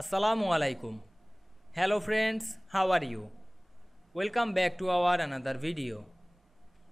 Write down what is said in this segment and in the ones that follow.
Assalamu alaikum. Hello friends, how are you? Welcome back to our another video.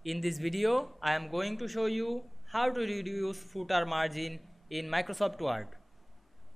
In this video, I am going to show you how to reduce footer margin in Microsoft Word.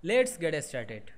Let's get started.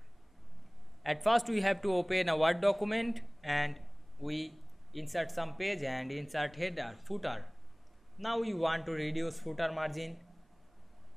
At first we have to open a Word document and we insert some page and insert header, footer. Now we want to reduce footer margin.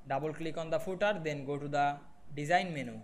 Double click on the footer then go to the design menu.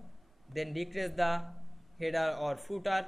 Then decrease the header or footer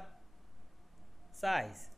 size.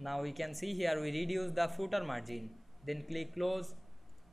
Now we can see here we reduce the footer margin. Then click close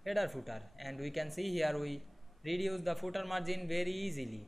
header footer and we can see here we reduce the footer margin very easily.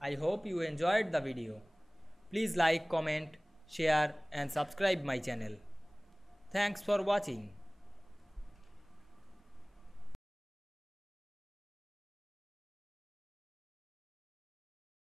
I hope you enjoyed the video. Please like, comment, share and subscribe my channel. Thanks for watching.